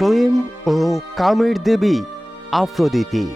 প্রেম ও কামের দেবী আফ্রোদিতি।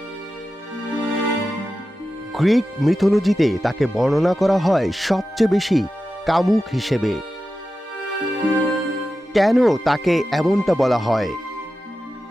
গ্রিক মিথোলজিতে তাকে বর্ণনা করা হয় সবচেয়ে বেশি কামুক হিসেবে। কেন তাকে এমনটা বলা হয়?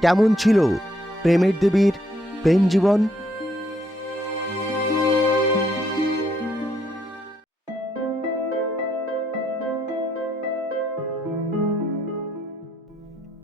কেমন ছিল প্রেমের দেবীর প্রেম জীবন?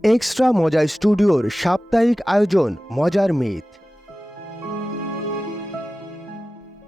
এক্সট্রা মজা স্টুডিওর সাপ্তাহিক আয়োজন মজার মিথ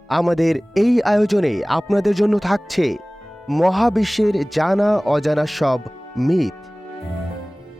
আমাদের এই আয়োজনে আপনাদের জন্য থাকছে মহাবিশ্বের জানা অজানা সব মিথ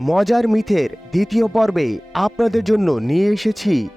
মজার মিথের দ্বিতীয় পর্বে আপনাদের জন্য নিয়ে এসেছি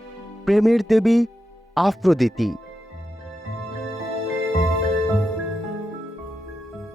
প্রেমের দেবী আফ্রোদিতি।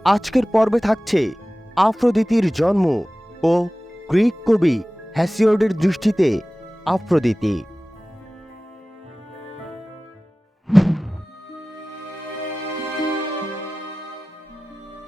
আজকের পর্বে থাকছে আফ্রোদিতির জন্ম ও গ্রিক কবি হ্যাসিওডের দৃষ্টিতে আফ্রোদিতি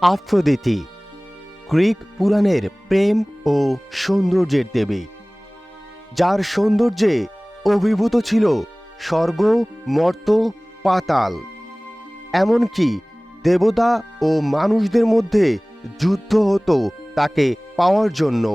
আফ্রোদিতি গ্রিক পুরাণের প্রেম ও সৌন্দর্যের দেবী, যার সৌন্দর্যে অভিভূত ছিল স্বর্গ, মর্ত, পাতাল। এমনকি দেবতা ও মানুষদের মধ্যে যুদ্ধ হতো তাকে পাওয়ার জন্য।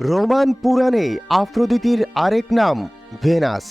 রোমান পুরাণে আফ্রোদিতির আরেক নাম ভেনাস।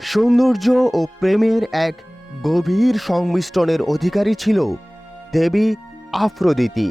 সৌন্দর্য ও প্রেমের এক গভীর সংমিশ্রণের অধিকারী ছিল দেবী আফ্রোদিতি।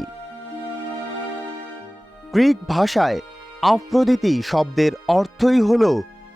গ্রিক ভাষায় আফ্রোদিতি শব্দের অর্থই হল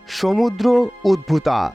সমুদ্র উদ্ভূতা,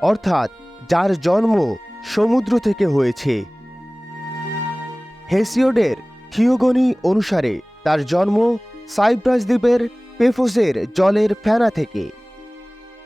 অর্থাৎ যার জন্ম সমুদ্র থেকে হয়েছে। হেসিওডের থিওগনি অনুসারে তার জন্ম সাইপ্রাস দ্বীপের পেফোসের জলের ফেনা থেকে।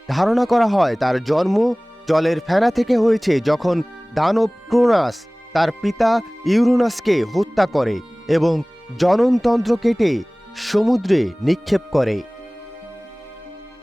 ধারণা করা হয় তার জন্ম জলের ফেনা থেকে হয়েছে যখন দানব ক্রোনাস তার পিতা ইউরোনাসকে হত্যা করে এবং জননতন্ত্র কেটে সমুদ্রে নিক্ষেপ করে।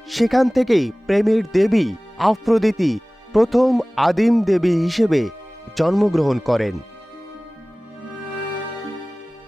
সেখান থেকেই প্রেমের দেবী আফ্রোদিতি প্রথম আদিম দেবী হিসেবে জন্মগ্রহণ করেন।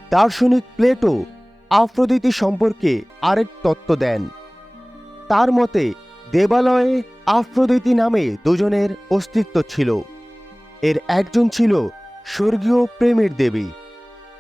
দার্শনিক প্লেটো আফ্রোদিতি সম্পর্কে আরেক তত্ত্ব দেন। তার মতে, দেবালয়ে আফ্রোদিতি নামে দুজনের অস্তিত্ব ছিল। এর একজন ছিল স্বর্গীয় প্রেমের দেবী,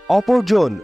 অপরজন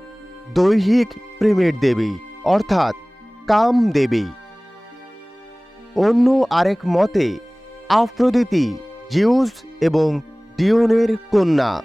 দৈহিক প্রেমের দেবী, অর্থাৎ কাম দেবী। অন্য আরেক মতে, আফ্রোদিতি জিউস এবং ডিওনের কন্যা।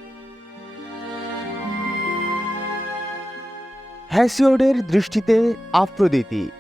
হ্যাসিওডের দৃষ্টিতে আফ্রোদিতি।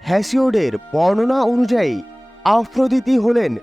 হ্যাসিওডের বর্ণনা অনুযায়ী, আফ্রোদিতি হলেন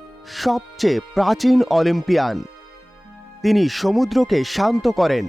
সবচেয়ে প্রাচীন অলিম্পিয়ান। তিনি সমুদ্রকে শান্ত করেন,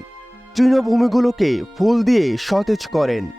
তৃণভূমিগুলোকে ফুল দিয়ে সতেজ করেন,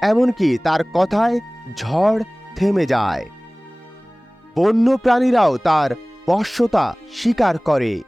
এমনকি তার কথায় ঝড় থেমে যায়। বন্য প্রাণীরাও তার বশ্যতা স্বীকার করে।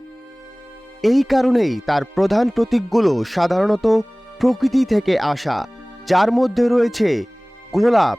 এই কারণেই তার প্রধান প্রতীকগুলো সাধারণত প্রকৃতি থেকে আসা, যার মধ্যে রয়েছে গোলাপ,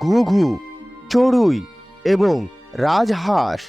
ঘুঘু, চড়ুই এবং রাজহাঁস।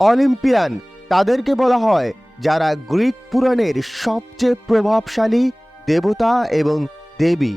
অলিম্পিয়ান তাদেরকে বলা হয়, যারা গ্রিক পুরাণের সবচেয়ে প্রভাবশালী দেবতা এবং দেবী।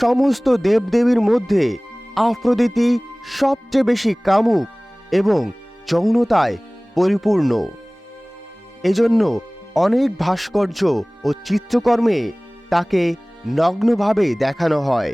সমস্ত দেবদেবীর মধ্যে আফ্রোদিতি সবচেয়ে বেশি কামুক এবং যৌনতায় পরিপূর্ণ। এজন্য অনেক ভাস্কর্য ও চিত্রকর্মে তাকে নগ্নভাবে দেখানো হয়।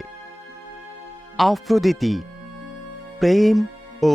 আফ্রোদিতি, প্রেম ও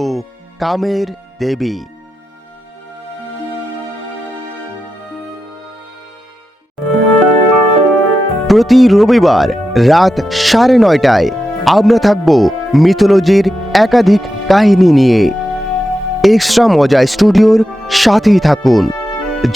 কামের দেবী। প্রতি রবিবার রাত সাড়ে নয়টায় আমরা থাকব মিথোলজির একাধিক কাহিনী নিয়ে। এক্সট্রা মজা স্টুডিওর সাথেই থাকুন।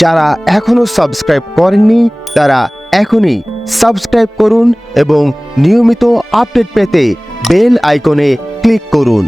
যারা এখনও সাবস্ক্রাইব করেননি, তারা এখনই সাবস্ক্রাইব করুন এবং নিয়মিত আপডেট পেতে বেল আইকনে ক্লিক করুন।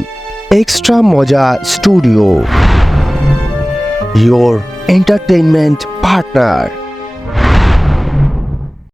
এক্সট্রা মজা স্টুডিও ইয়োর এন্টারটেইনমেন্ট partner